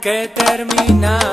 que termina.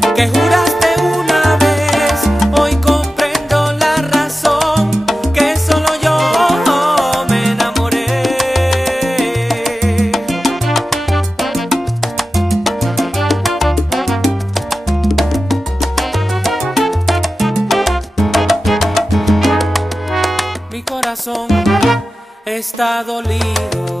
está dolido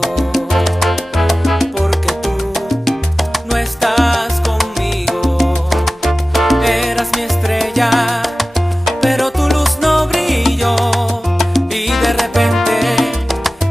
porque tú no estás conmigo. Eras mi estrella, pero tu luz no brilló y de repente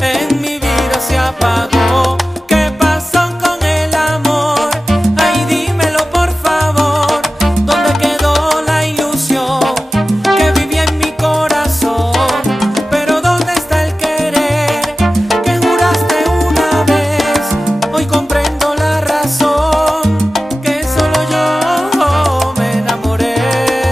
en mi vida se apagó.